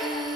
Oh.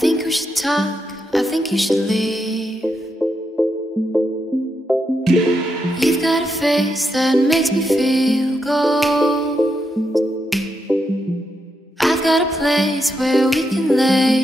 think we should talk. I think you should leave. You've got a face that makes me feel gold. I've got a place where we can lay.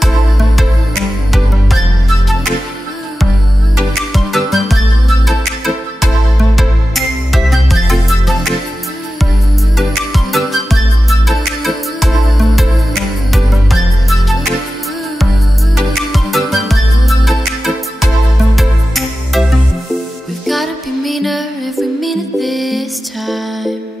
time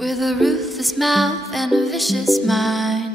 with a ruthless mouth and a vicious mind.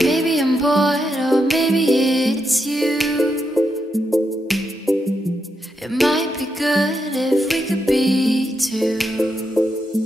Maybe I'm bored, or maybe it's you. It might be good if we could be two.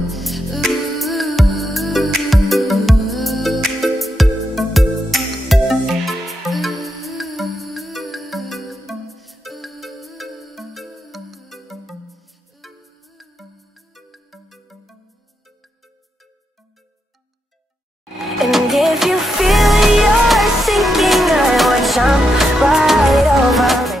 And if you feel you're sinking, I jump right over.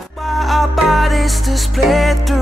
Through.